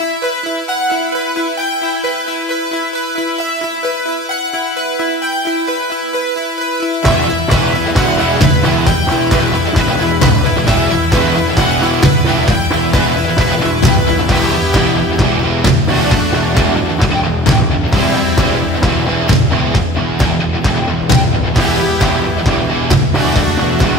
Bye.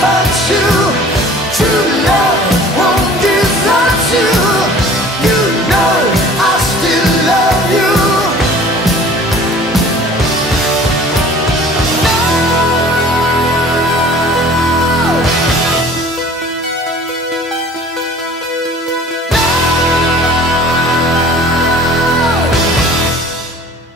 hurt you to love.